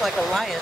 look like a lion.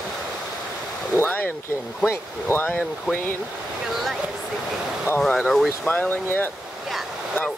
Lion King, Queen, Lion Queen. Like a lion singing. All right, are we smiling yet? Yeah. Are,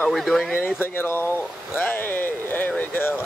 are we doing anything at all? Hey, there we go.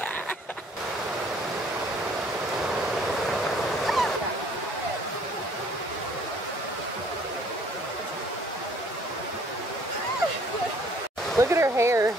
Look at her hair.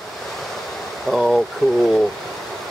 Oh, cool.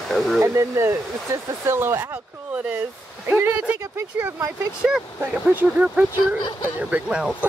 That's really And then the it's just the silhouette. How cool it is. Are you gonna take a picture of my picture? Take a picture of your picture and your big mouth. I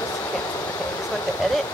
just can't. Okay, I just went to edit.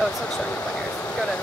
Oh, it's not showing up on yours. Go to.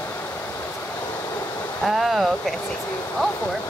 Oh, okay. I see. All four.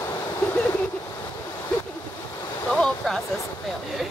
the whole process of failure.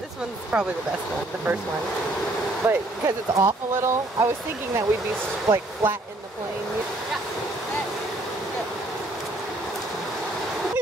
This one's probably the best one, the first one. But because it's off a little, I was thinking that we'd be like flat in the plane.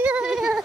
Your hair.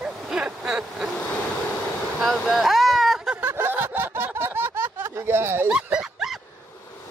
How's that? you guys,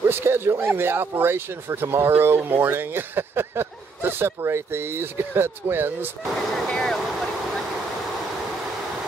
we're scheduling the operation for tomorrow morning to separate these twins. Here's your hair. It looked like my hair.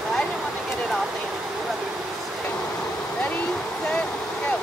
I didn't want to get it all damaged. Ready, set, go.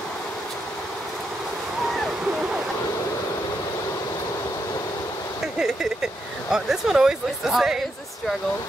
oh, this one always looks the same. It's a struggle.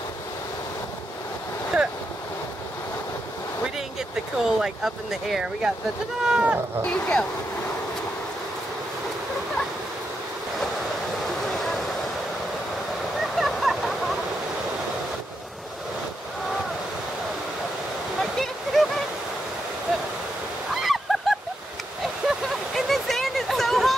we didn't get the cool like up in the air. We got the ta-da. Uh-huh. Here you go.